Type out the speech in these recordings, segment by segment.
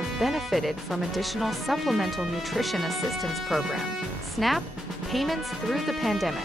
have benefited from additional Supplemental Nutrition Assistance Program, SNAP, payments through the pandemic.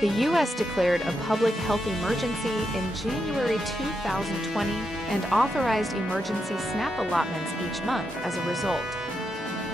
The U.S. declared a public health emergency in January 2020 and authorized emergency SNAP allotments each month as a result.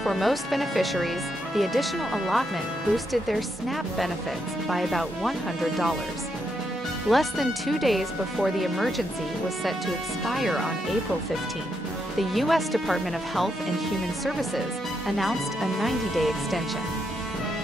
For most beneficiaries, the additional allotment boosted their SNAP benefits by about $100. Less than two days before the emergency was set to expire on April 15, the U.S. Department of Health and Human Services announced a 90 day extension.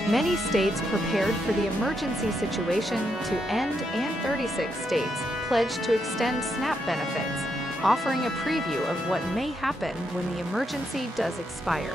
Many states prepared for the emergency situation to end, and 36 states pledged to extend SNAP benefits, offering a preview of what may happen when the emergency does expire.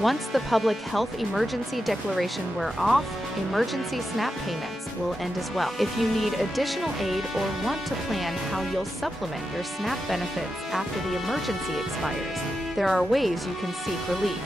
Once the public health emergency declaration wear off, emergency SNAP payments will end as well. If you need additional aid or want to plan how you'll supplement your SNAP benefits after the emergency expires, there are ways you can seek relief.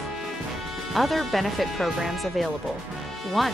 Other benefit programs available 1.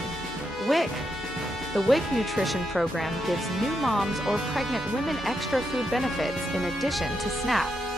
WIC. The WIC nutrition program gives new moms or pregnant women extra food benefits in addition to SNAP.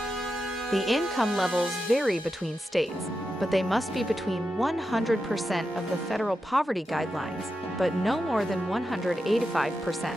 The income levels vary between states, but they must be between 100% of the federal poverty guidelines, but no more than 185%.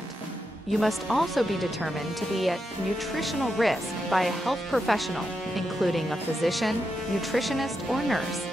You must also be determined to be at nutritional risk by a health professional, including a physician, nutritionist, or nurse.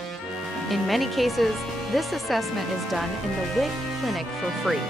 In many cases, this assessment is done in the WIC clinic for free.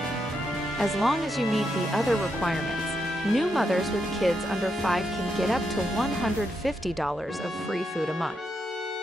As long as you meet the other requirements, New mothers with kids under 5 can get up to $150 of free food a month.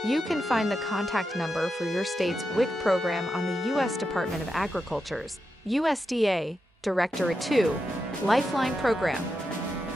You can find the contact number for your state's WIC program on the U.S. Department of Agriculture's USDA Directory 2 Lifeline Program.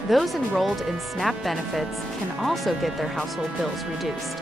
Those enrolled in SNAP benefits can also get their household bills reduced.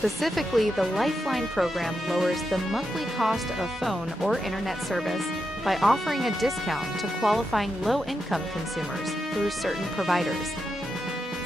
Specifically, the Lifeline program lowers the monthly cost of a phone or internet service by offering a discount to qualifying low-income consumers through certain providers.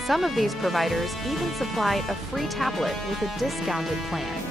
Some of these providers even supply a free tablet with a discounted plan.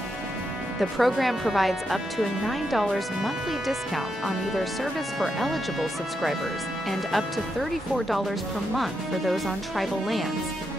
The program provides up to a $9 monthly discount on either service for eligible subscribers and up to $34 per month for those on tribal lands.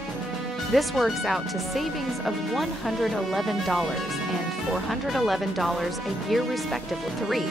This works out to savings of $111 and $411 a year respectively. 3.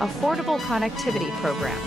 Affordable Connectivity Program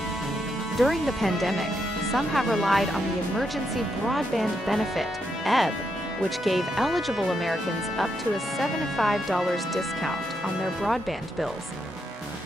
During the pandemic, some have relied on the Emergency Broadband Benefit, EB, which gave eligible Americans up to a $75 discount on their broadband bills.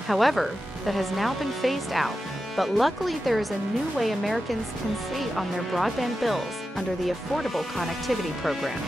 However, that has now been phased out but luckily, there is a new way Americans can save on their broadband bills under the Affordable Connectivity Program.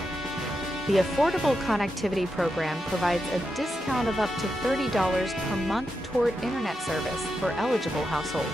The Affordable Connectivity Program provides a discount of up to $30 per month toward internet service for eligible households.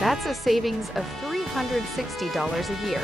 That's a savings of $360 a year.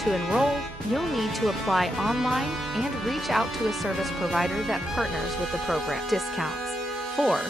To enroll, you'll need to apply online and reach out to a service provider that partners with the program. Discounts. 4.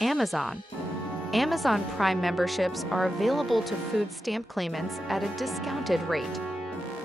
Amazon. Amazon Prime memberships are available to food stamp claimants at a discounted rate.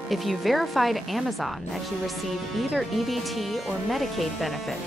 If you verified Amazon that you receive either EBT or Medicaid benefits,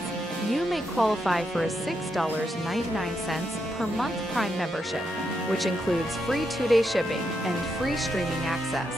you may qualify for a $6.99 per month Prime membership, which includes free two-day shipping and free streaming access.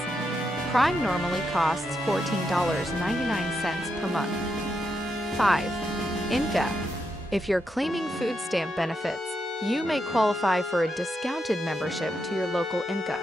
Prime normally costs $14.99 per month. 5. YMCA. If you're claiming food stamp benefits, you may qualify for a discounted membership to your local YMCA.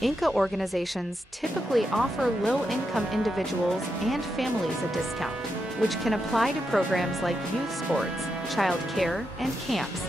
YMCA organizations typically offer low-income individuals and families a discount, which can apply to programs like youth sports, child care, and camps.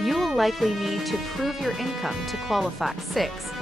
You will likely need to prove your income to qualify. 6.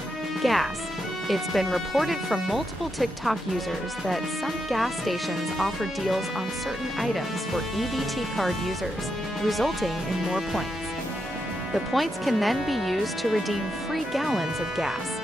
Gas. It's been reported from multiple TikTok users that some gas stations offer deals on certain items for EBT card users, resulting in more points. The points can then be used to redeem free gallons of gas.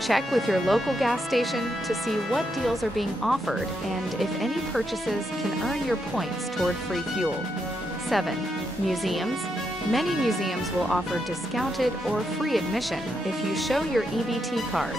Check with your local gas station to see what deals are being offered and if any purchases can earn your points toward free fuel. 7. Museums. Many museums will offer discounted or free admission if you show your EBT card.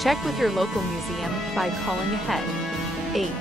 Check with your local museum by calling ahead. 8.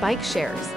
Bike shares.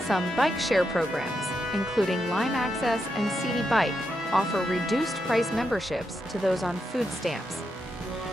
Some bike share programs, including Lime Access and Citi Bike, offer reduced price memberships to those on food stamps.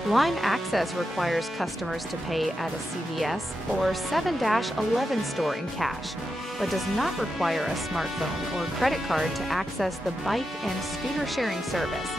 Lime Access requires customers to pay at a CVS or 7-Eleven store in cash, but does not require a smartphone or credit card to access the bike and scooter sharing service.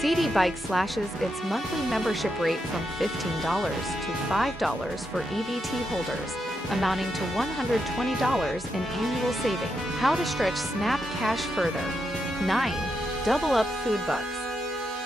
Citi Bike slashes its monthly membership rate from $15 to $5 for EBT holders, amounting to $120 in annual saving. How to stretch SNAP cash further. 9. Double Up Food Bucks.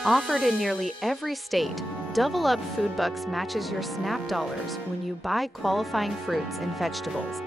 Offered in nearly every state, Double Up Food Bucks matches your SNAP dollars when you buy qualifying fruits and vegetables.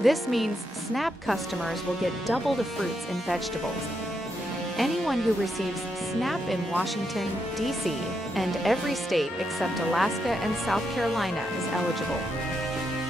This means SNAP customers will get double the fruits and vegetables. Anyone who receives SNAP in Washington, D.C., and every state except Alaska and South Carolina is eligible.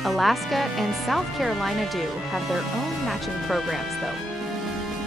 Alaska and South Carolina do have their own matching programs though.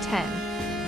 10.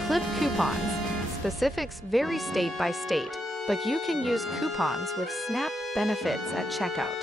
Clip coupons. Specifics vary state by state, but you can use coupons with SNAP benefits at checkout.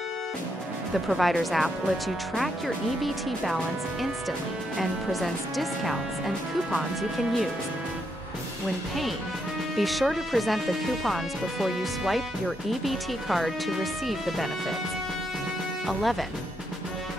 The provider's app lets you track your EBT balance instantly and presents discounts and coupons you can use. When paying, be sure to present the coupons before you swipe your EBT card to receive the benefits. 11.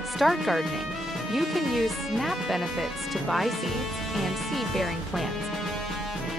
Start gardening. You can use SNAP benefits to buy seeds and seed-bearing plants.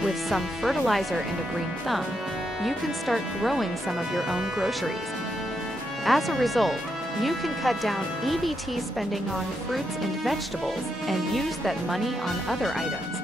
With some fertilizer and a green thumb, you can start growing some of your own groceries. As a result, you can cut down EBT spending on fruits and vegetables and use that money on other items.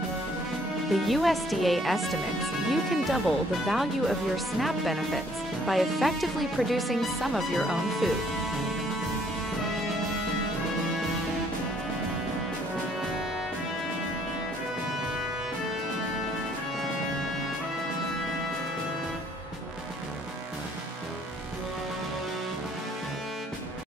The USDA estimates you can double the value of your SNAP benefits by effectively producing some of your own food.